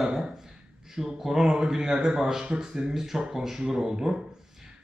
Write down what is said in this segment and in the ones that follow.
Merhaba. Şu koronalı günlerde bağışıklık sistemimiz çok konuşulur oldu.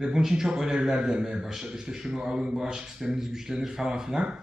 Ve bunun için çok öneriler gelmeye başladı. İşte şunu alın, bağışıklık sisteminiz güçlenir falan filan.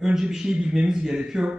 Önce bir şey bilmemiz gerekiyor.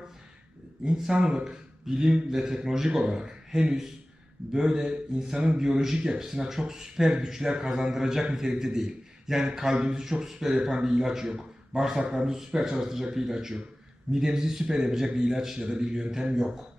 İnsanlık, bilim ve teknolojik olarak henüz böyle insanın biyolojik yapısına çok süper güçler kazandıracak nitelikte değil. Yani kalbimizi çok süper yapan bir ilaç yok. Bağırsaklarımızı süper çalıştıracak bir ilaç yok. Midemizi süper yapacak bir ilaç ya da bir yöntem yok.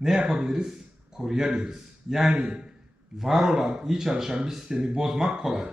Ne yapabiliriz? Koruyabiliriz. Yani var olan, iyi çalışan bir sistemi bozmak kolay.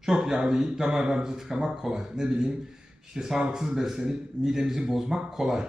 Çok yağlı yiyip damarlarımızı tıkamak kolay. Ne bileyim işte sağlıksız beslenip midemizi bozmak kolay.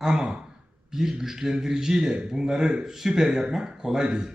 Ama bir güçlendiriciyle bunları süper yapmak kolay değil.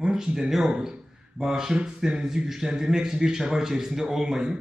Onun için de ne olur? Bağışıklık sisteminizi güçlendirmek için bir çaba içerisinde olmayın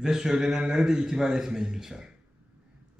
ve söylenenlere de itibar etmeyin lütfen.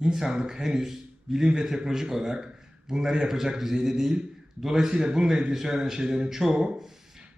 İnsanlık henüz bilim ve teknolojik olarak bunları yapacak düzeyde değil. Dolayısıyla bununla ilgili söylenen şeylerin çoğu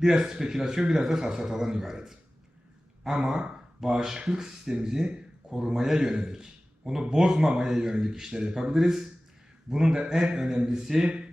biraz spekülasyon, biraz da safsatadan ibaret. Ama bağışıklık sistemimizi korumaya yönelik, onu bozmamaya yönelik işler yapabiliriz. Bunun da en önemlisi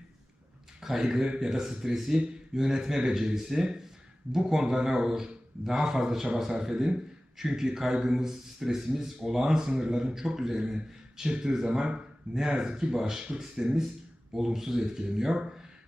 kaygı ya da stresi yönetme becerisi. Bu konuda ne olur? Daha fazla çaba sarf edin. Çünkü kaygımız, stresimiz olağan sınırların çok üzerine çıktığı zaman ne yazık ki bağışıklık sistemimiz olumsuz etkileniyor.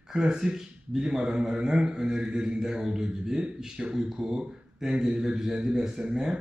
Klasik bilim adamlarının önerilerinde olduğu gibi işte uyku, dengeli ve düzenli beslenme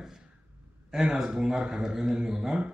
en az bunlar kadar önemli olan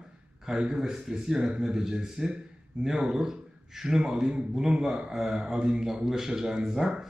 kaygı ve stresi yönetme becerisi ne olur? Şunu mu alayım, bununla e, alayım da uğraşacağınıza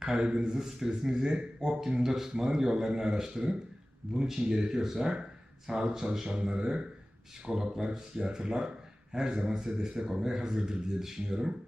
kaygınızı, stresinizi optimumda tutmanın yollarını araştırın. Bunun için gerekiyorsa sağlık çalışanları, psikologlar, psikiyatrlar her zaman size destek olmaya hazırdır diye düşünüyorum.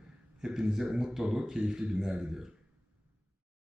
Hepinize umut dolu, keyifli günler diliyorum.